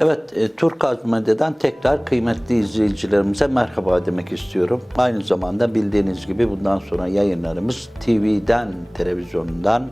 Evet, e, Turkaz Medya'dan tekrar kıymetli izleyicilerimize merhaba demek istiyorum. Aynı zamanda bildiğiniz gibi bundan sonra yayınlarımız TV'den, televizyondan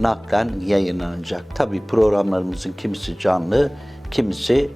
naklen yayınlanacak. Tabii programlarımızın kimisi canlı, kimisi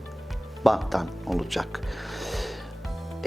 banttan olacak.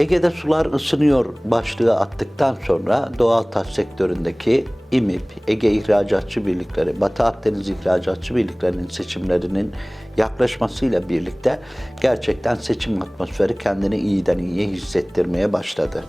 Ege'de sular ısınıyor başlığı attıktan sonra doğal taş sektöründeki İMİP, Ege İhracatçı Birlikleri, Batı Akdeniz İhracatçı Birliklerinin seçimlerinin yaklaşmasıyla birlikte gerçekten seçim atmosferi kendini iyiden iyiye hissettirmeye başladı.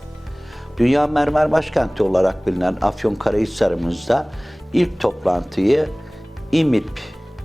Dünya Mermer Başkenti olarak bilinen Afyonkarahisar'ımızda ilk toplantıyı İMİP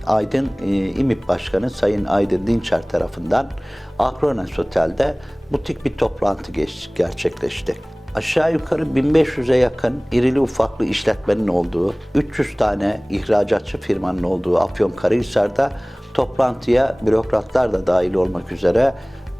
Aydın e, İMİP Başkanı Sayın Aydın Dinçer tarafından Akrones Otel'de butik bir toplantı gerçekleşti. Aşağı yukarı 1500'e yakın irili ufaklı işletmenin olduğu, 300 tane ihracatçı firmanın olduğu Afyonkarahisar'da toplantıya bürokratlar da dahil olmak üzere,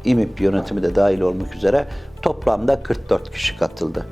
İMİP yönetimi de dahil olmak üzere toplamda 44 kişi katıldı.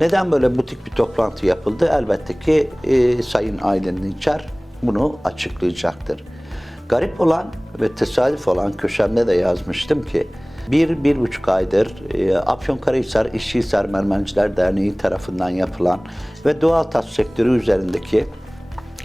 Neden böyle butik bir toplantı yapıldı? Elbette ki e, Sayın Aydın Dinçer bunu açıklayacaktır. Garip olan ve tesadüf olan köşemde de yazmıştım ki bir, bir buçuk aydır e, Afyonkarahisar İşçihisar Mermerciler Derneği tarafından yapılan ve doğal taş sektörü üzerindeki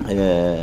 e,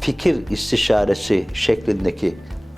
fikir istişaresi şeklindeki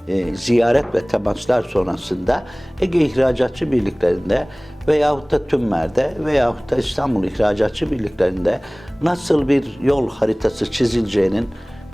e, ziyaret ve temaslar sonrasında Ege İhracatçı Birliklerinde veyahut da TÜMMER'de veyahut da İstanbul İhracatçı Birliklerinde nasıl bir yol haritası çizileceğinin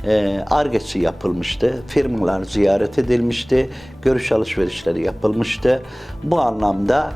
e, argesi yapılmıştı. Firmalar ziyaret edilmişti. Görüş alışverişleri yapılmıştı. Bu anlamda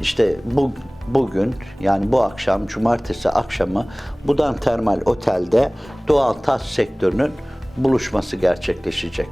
işte bu bugün yani bu akşam cumartesi akşamı Budan Termal Otel'de doğal taş sektörünün buluşması gerçekleşecek.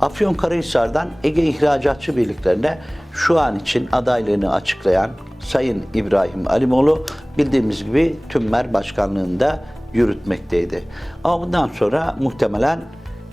Afyonkarahisar'dan Ege İhracatçı Birliklerine şu an için adaylığını açıklayan Sayın İbrahim Alimoğlu bildiğimiz gibi Tümmer Başkanlığında yürütmekteydi. Ama bundan sonra muhtemelen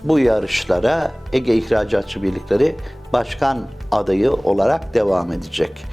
bu yarışlara Ege İhracatçı Birlikleri başkan adayı olarak devam edecek.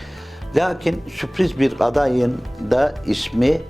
Lakin sürpriz bir adayın da ismi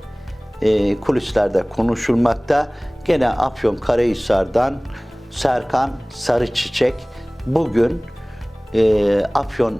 e, kulislerde konuşulmakta. Gene Afyon Karahisar'dan Serkan Sarıçiçek bugün e, Afyon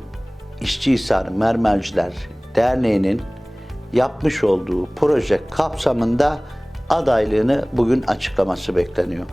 İşçihisar Mermerciler Derneği'nin yapmış olduğu proje kapsamında adaylığını bugün açıklaması bekleniyor.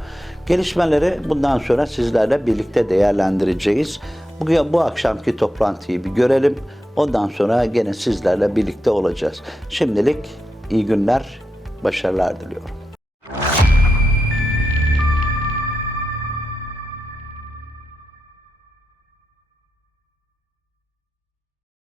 Gelişmeleri bundan sonra sizlerle birlikte değerlendireceğiz. Bugün bu akşamki toplantıyı bir görelim. Ondan sonra gene sizlerle birlikte olacağız. Şimdilik iyi günler, başarılar diliyorum.